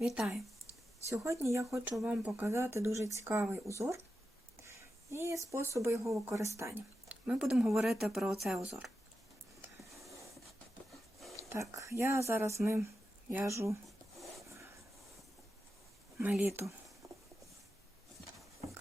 Вітаю! Сьогодні я хочу вам показати дуже цікавий узор і способи його використання. Ми будемо говорити про цей узор. Так, я зараз ним в'яжу маліту.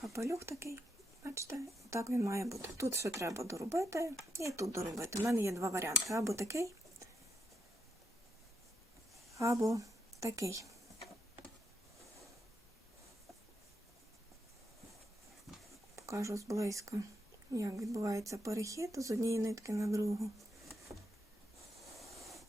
Капелюх такий, бачите, так він має бути. Тут ще треба доробити і тут доробити. У мене є два варіанти: або такий, або такий. Покажу зблизька, як відбувається перехід з однієї нитки на другу.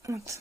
От.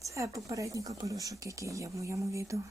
Це попередній капелюшок, який є в моєму відео.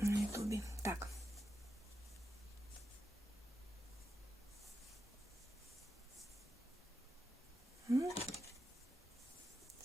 На ютубі. Так.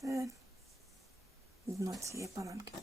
Це дно цієї панамки.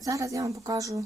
Зараз я вам покажу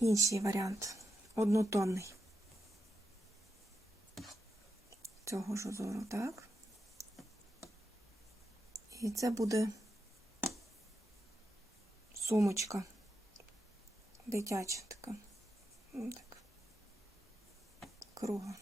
інший варіант, однотонний цього ж узору, так? І це буде сумочка дитяча така. Ну, так. Кругла.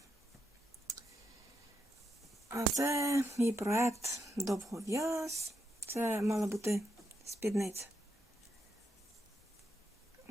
А це мій проект довгов'яз. Це мала бути спідниця.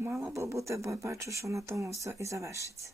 Мало би бути, бо я бачу, що на тому все і завершиться.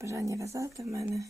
Бажання в'язати в мене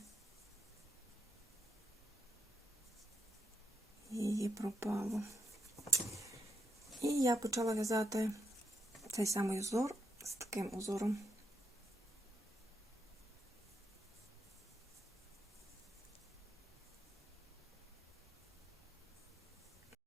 її пропало. І я почала в'язати цей самий узор з таким узором.